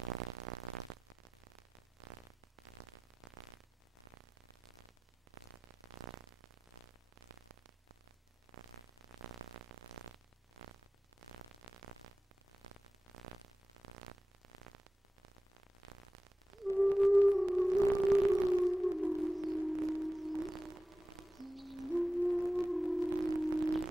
you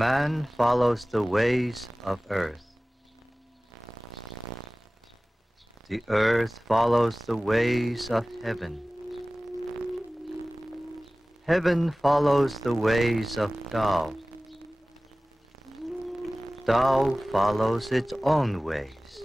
Man follows the ways of earth. The earth follows the ways of heaven. Heaven follows the ways of Tao. Tao follows its own ways.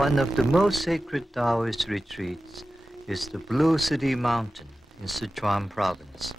One of the most sacred Taoist retreats is the Blue City Mountain in Sichuan province.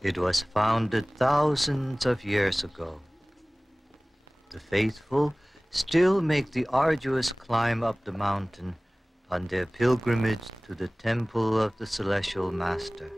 It was founded thousands of years ago. The faithful still make the arduous climb up the mountain on their pilgrimage to the temple of the Celestial Master.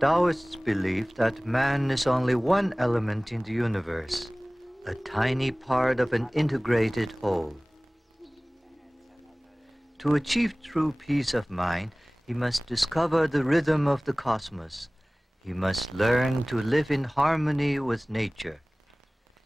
Taoists believe that man is only one element in the universe, a tiny part of an integrated whole. To achieve true peace of mind, he must discover the rhythm of the cosmos. He must learn to live in harmony with nature.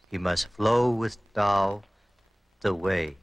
He must flow with Tao, the way.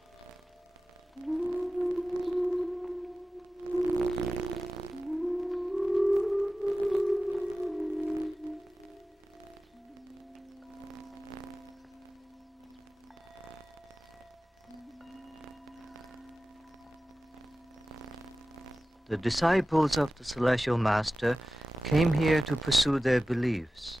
The disciples of the Celestial Master came here to pursue their beliefs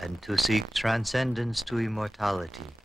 and to seek transcendence to immortality.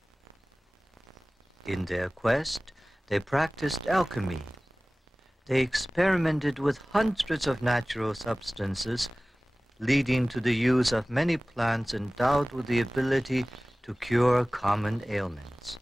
In their quest, they practiced alchemy. They experimented with hundreds of natural substances, leading to the use of many plants endowed with the ability to cure common ailments.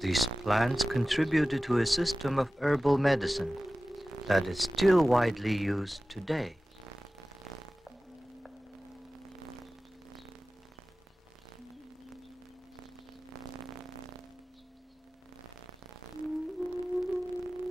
These plants contributed to a system of herbal medicine that is still widely used today.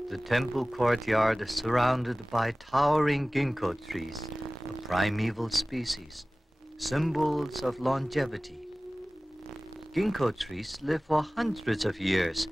The temple courtyard is surrounded by towering ginkgo trees, a primeval species, symbols of longevity. Ginkgo trees live for hundreds of years,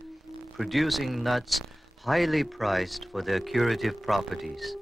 producing nuts highly prized for their curative properties.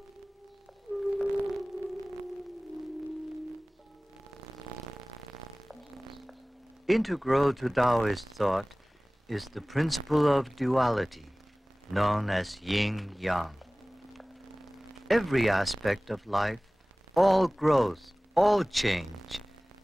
Integral to Taoist thought is the principle of duality, known as yin-yang. Every aspect of life, all growth, all change,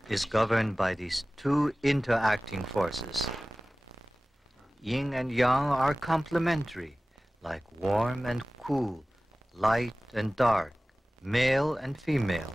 is governed by these two interacting forces. Yin and yang are complementary, like warm and cool, light and dark, male and female.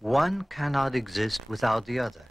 One cannot exist without the other.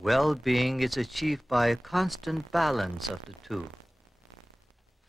Well-being is achieved by a constant balance of the two.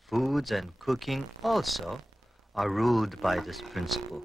Foods and cooking also are ruled by this principle.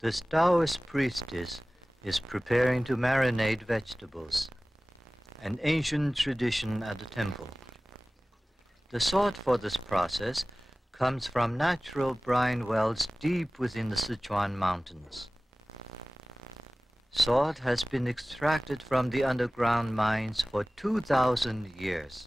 This Taoist priestess is preparing to marinate vegetables, an ancient tradition at the temple. The salt for this process comes from natural brine wells deep within the Sichuan mountains. Salt has been extracted from the underground mines for 2,000 years.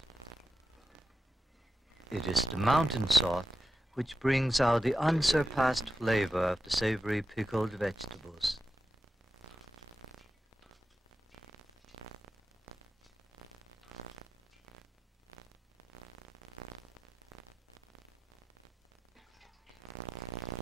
It is the mountain salt which brings out the unsurpassed flavor of the savory pickled vegetables.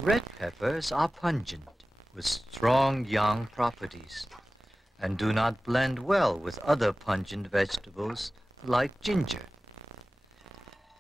Red peppers are pungent, with strong yang properties, and do not blend well with other pungent vegetables like ginger.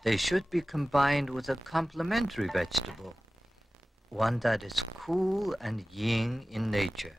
They should be combined with a complementary vegetable, one that is cool and yin in nature.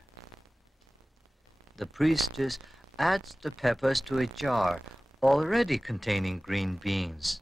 The priestess adds the peppers to a jar already containing green beans,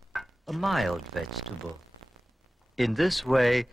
a mild vegetable. In this way,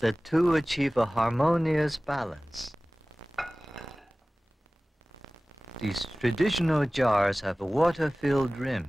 the two achieve a harmonious balance. These traditional jars have a water-filled rim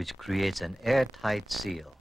which creates an airtight seal.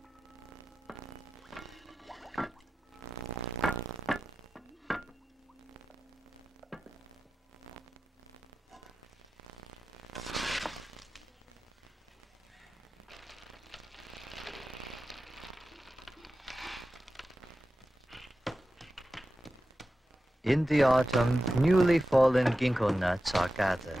In the autumn, newly fallen ginkgo nuts are gathered.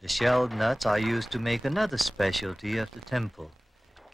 The shelled nuts are used to make another specialty of the temple,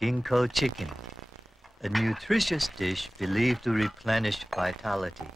ginkgo chicken, a nutritious dish believed to replenish vitality.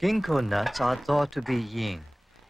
Ginkgo nuts are thought to be yin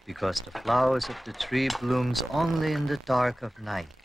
because the flowers of the tree blooms only in the dark of night.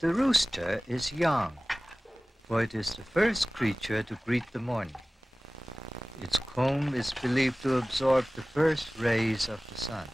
The rooster is yang, for it is the first creature to greet the morning. Its comb is believed to absorb the first rays of the sun.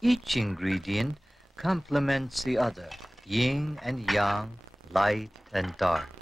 Each ingredient complements the other, yin and yang, light and dark.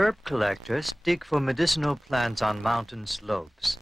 Herb collectors dig for medicinal plants on mountain slopes.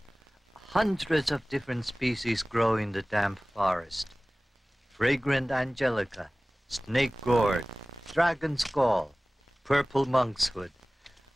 Hundreds of different species grow in the damp forest. Fragrant angelica, snake gourd, dragon's gall, purple monkshood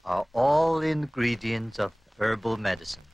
are all ingredients of herbal medicine.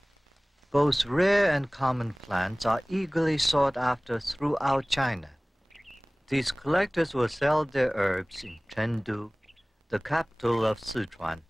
Both rare and common plants are eagerly sought after throughout China. These collectors will sell their herbs in Chengdu, the capital of Sichuan,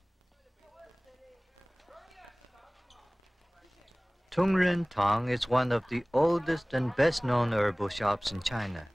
Tungren Tong is one of the oldest and best-known herbal shops in China.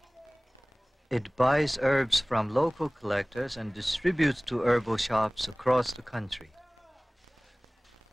It buys herbs from local collectors and distributes to herbal shops across the country.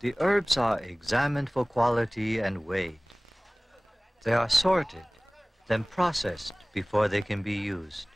The herbs are examined for quality and weighed. They are sorted, then processed before they can be used.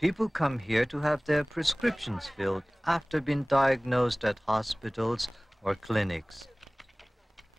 People come here to have their prescriptions filled after being diagnosed at hospitals or clinics.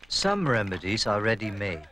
Some remedies are ready-made,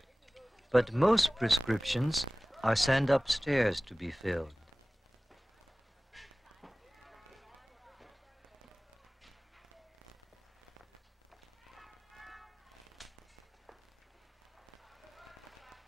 but most prescriptions are sent upstairs to be filled.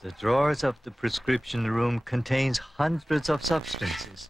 The drawers of the prescription room contains hundreds of substances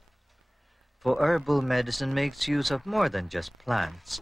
for herbal medicine makes use of more than just plants.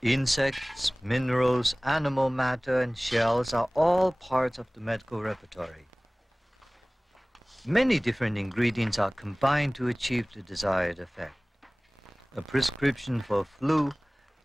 Insects, minerals, animal matter, and shells are all parts of the medical repertory. Many different ingredients are combined to achieve the desired effect. A prescription for flu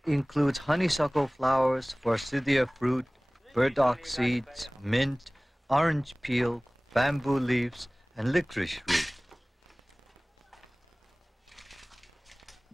includes honeysuckle flowers, forsythia fruit, burdock seeds, mint, orange peel, bamboo leaves, and licorice root.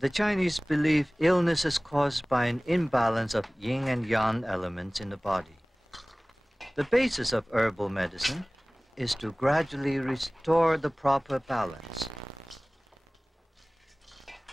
The Chinese believe illness is caused by an imbalance of yin and yang elements in the body. The basis of herbal medicine is to gradually restore the proper balance.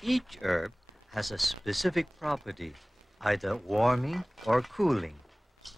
Each herb has a specific property, either warming or cooling.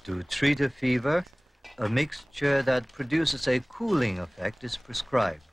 To treat a fever, a mixture that produces a cooling effect is prescribed.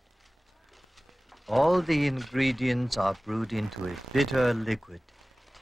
All the ingredients are brewed into a bitter liquid,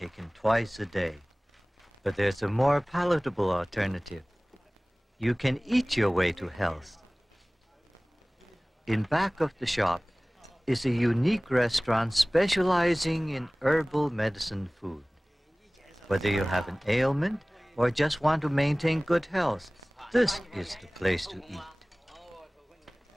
taken twice a day. But there's a more palatable alternative. You can eat your way to health. In back of the shop is a unique restaurant specializing in herbal medicine food. Whether you have an ailment or just want to maintain good health, this is the place to eat.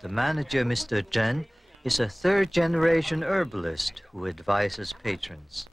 The manager, Mr. Chen, is a third-generation herbalist who advises patrons.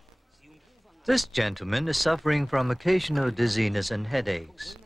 This gentleman is suffering from occasional dizziness and headaches.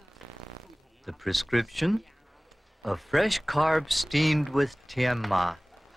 The prescription? A fresh carb steamed with tianma,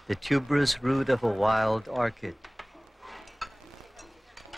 the tuberous root of a wild orchid.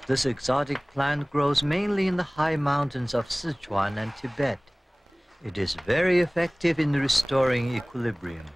This exotic plant grows mainly in the high mountains of Sichuan and Tibet. It is very effective in restoring equilibrium.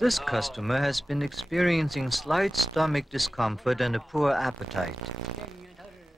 This customer has been experiencing slight stomach discomfort and a poor appetite.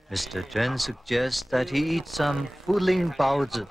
Mr. Chen suggests that he eat some Fuling Baozi.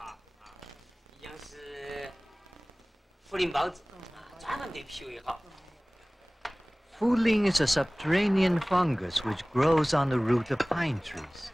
Fuling is a subterranean fungus which grows on the root of pine trees.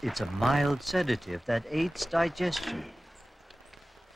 It's a mild sedative that aids digestion.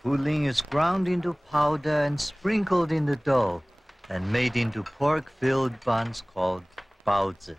Fuling is ground into powder and sprinkled in the dough and made into pork-filled buns called baozi.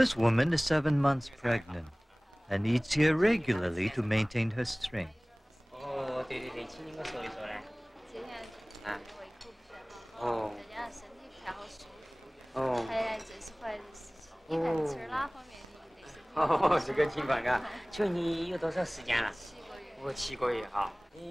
This woman is seven months pregnant and eats here regularly to maintain her strength. Oh, oh. oh. oh.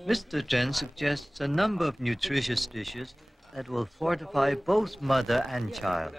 Mr. Chen suggests a number of nutritious dishes that will fortify both mother and child.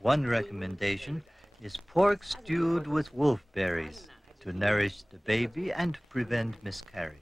One recommendation is pork stewed with wolfberries to nourish the baby and prevent miscarriage.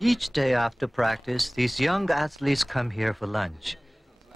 Each day after practice, these young athletes come here for lunch.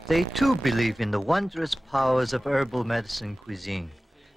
They too believe in the wondrous powers of herbal medicine cuisine,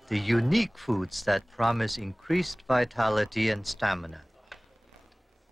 the unique foods that promise increased vitality and stamina.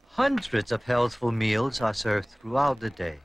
Hundreds of healthful meals are served throughout the day.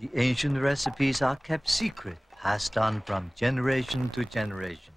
The ancient recipes are kept secret, passed on from generation to generation.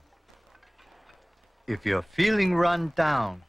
If you're feeling run down,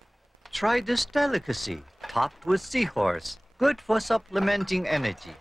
try this delicacy, topped with seahorse, good for supplementing energy.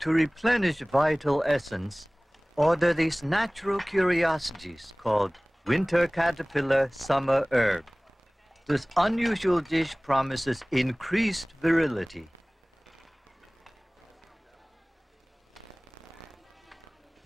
To replenish vital essence, order these natural curiosities called winter caterpillar summer herb. This unusual dish promises increased virility.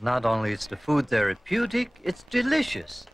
Not only is the food therapeutic, it's delicious.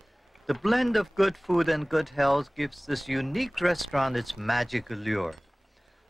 The blend of good food and good health gives this unique restaurant its magic allure,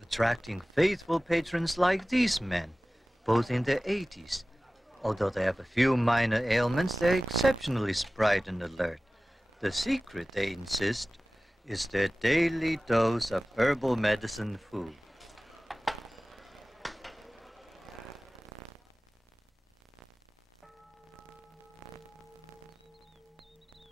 attracting faithful patrons like these men, both in their 80s. Although they have a few minor ailments, they're exceptionally spry and alert. The secret, they insist, is their daily dose of herbal medicine food.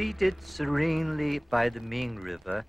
Seated serenely by the Ming River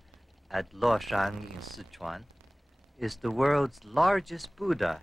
at Leshan in Sichuan is the world's largest Buddha,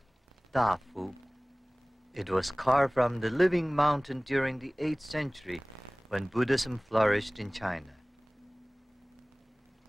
Da Fo. It was carved from the living mountain during the 8th century when Buddhism flourished in China.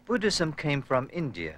Buddhism came from India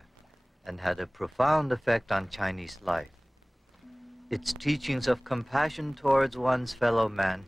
and had a profound effect on Chinese life. Its teachings of compassion towards one's fellow man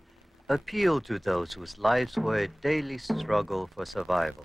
appeal to those whose lives were a daily struggle for survival.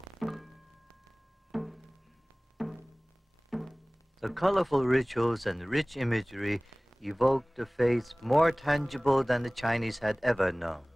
The colorful rituals and rich imagery evoked a faith more tangible than the Chinese had ever known.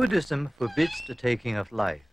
Buddhism forbids the taking of life.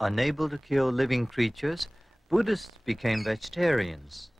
Unable to kill living creatures, Buddhists became vegetarians.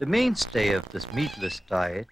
The mainstay of this meatless diet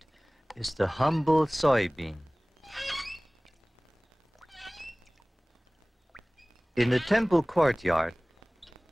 is the humble soybean. In the temple courtyard,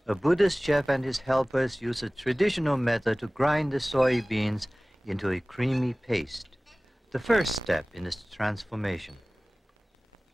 a Buddhist chef and his helpers use a traditional method to grind the soybeans into a creamy paste, the first step in this transformation.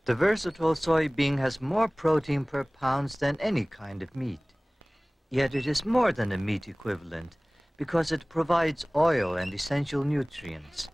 The versatile soybean has more protein per pound than any kind of meat. Yet it is more than a meat equivalent because it provides oil and essential nutrients.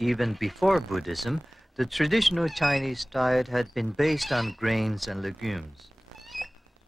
Even before Buddhism, the traditional Chinese diet had been based on grains and legumes.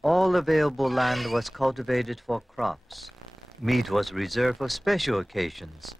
All available land was cultivated for crops. Meat was reserved for special occasions.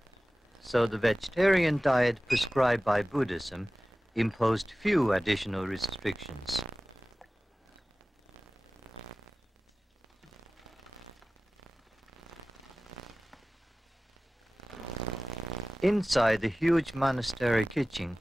So the vegetarian diet prescribed by Buddhism imposed few additional restrictions. Inside the huge monastery kitchen,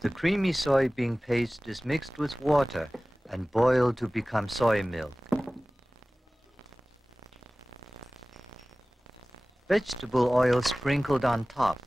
the creamy soybean paste is mixed with water and boiled to become soy milk. Vegetable oil sprinkled on top,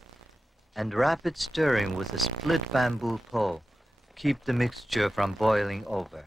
and rapid stirring with a split bamboo pole keep the mixture from boiling over.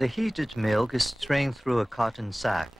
The heated milk is strained through a cotton sack.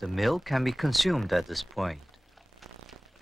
The milk can be consumed at this point.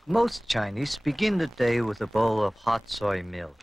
Most Chinese begin the day with a bowl of hot soy milk.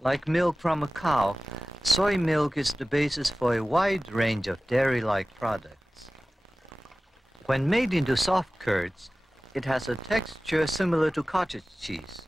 Like milk from a cow, soy milk is the basis for a wide range of dairy-like products. When made into soft curds, it has a texture similar to cottage cheese.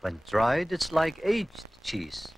When dried, it's like aged cheese.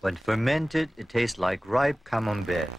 When fermented, it tastes like ripe camembert.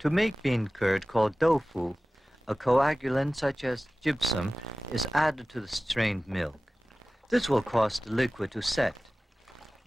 To make bean curd called tofu, a coagulant such as gypsum is added to the strained milk. This will cause the liquid to set.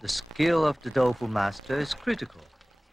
The skill of the tofu master is critical.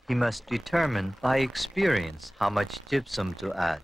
He must determine by experience how much gypsum to add.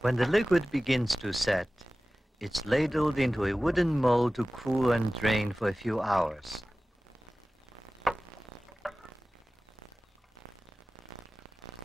When the liquid begins to set, it's ladled into a wooden mold to cool and drain for a few hours.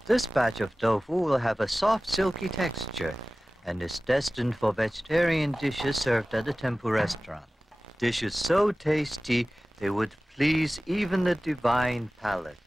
This batch of tofu will have a soft, silky texture and is destined for vegetarian dishes served at a temple restaurant. Dishes so tasty they would please even the divine palate.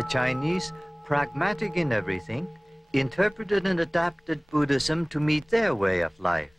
The Chinese, pragmatic in everything, interpreted and adapted Buddhism to meet their way of life.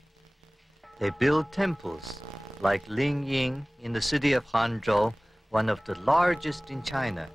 They build temples like Lingyin in the city of Hangzhou, one of the largest in China.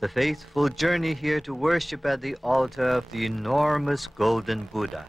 The faithful journey here to worship at the altar of the enormous golden Buddha.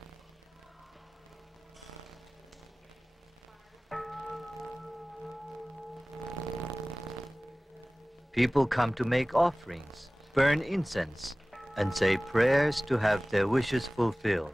People come to make offerings, burn incense, and say prayers to have their wishes fulfilled.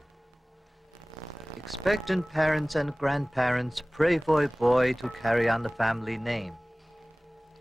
Expectant parents and grandparents pray for a boy to carry on the family name.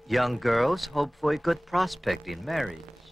Young girls hope for a good prospect in marriage.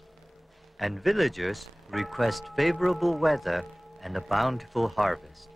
And villagers request favorable weather and a bountiful harvest.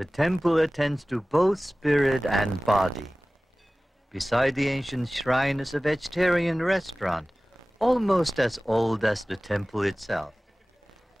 The temple attends to both spirit and body. Beside the ancient shrine is a vegetarian restaurant, almost as old as the temple itself.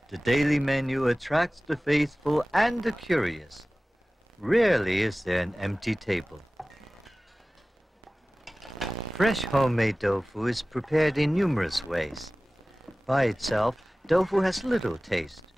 The daily menu attracts the faithful and the curious. Rarely is there an empty table. Fresh homemade tofu is prepared in numerous ways. By itself, tofu has little taste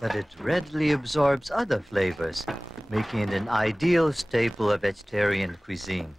but it readily absorbs other flavors, making it an ideal staple of vegetarian cuisine.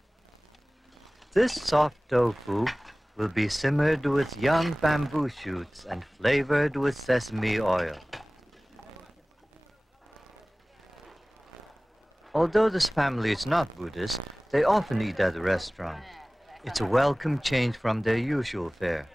This soft tofu will be simmered with young bamboo shoots and flavored with sesame oil. Although this family is not Buddhist, they often eat at the restaurant. It's a welcome change from their usual fare.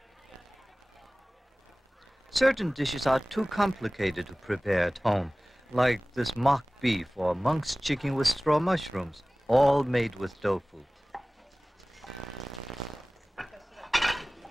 Certain dishes are too complicated to prepare at home, like this mock beef or monk's chicken with straw mushrooms, all made with tofu.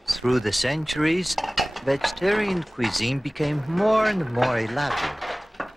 Through the centuries, vegetarian cuisine became more and more elaborate.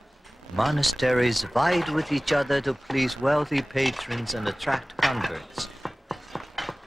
Monasteries vied with each other to please wealthy patrons and attract converts.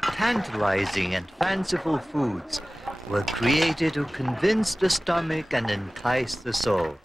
Tantalizing and fanciful foods were created to convince the stomach and entice the soul.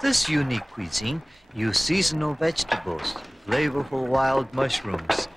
This unique cuisine used seasonal vegetables, flavorful wild mushrooms,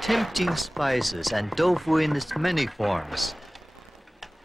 tempting spices, and tofu in its many forms.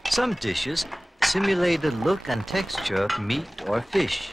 Some dishes simulate the look and texture of meat or fish.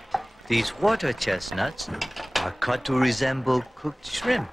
These water chestnuts are cut to resemble cooked shrimp.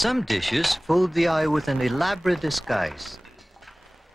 Some dishes fool the eye with an elaborate disguise.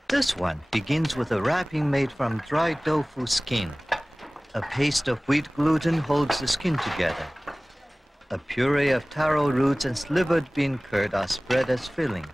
This one begins with a wrapping made from dried tofu skin. A paste of wheat gluten holds the skin together. A puree of taro roots and slivered bean curd are spread as filling.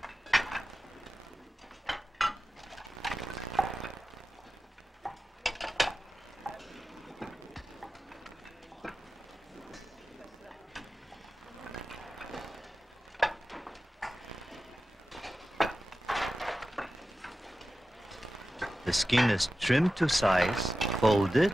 Skin is trimmed to size, folded,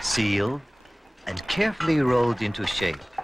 sealed, and carefully rolled into shape.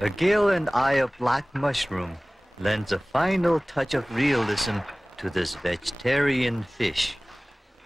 A gill and eye of black mushroom lends a final touch of realism to this vegetarian fish,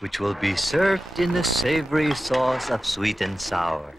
which will be served in a savory sauce of sweet and sour.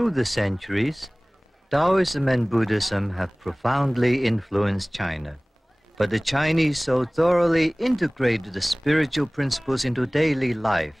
Through the centuries, Taoism and Buddhism have profoundly influenced China. But the Chinese so thoroughly integrated the spiritual principles into daily life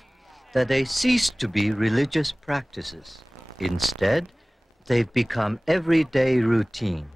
that they ceased to be religious practices. Instead, they've become everyday routine.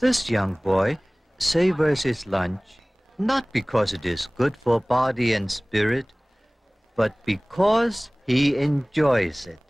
This young boy savors his lunch not because it is good for body and spirit, but because he enjoys it.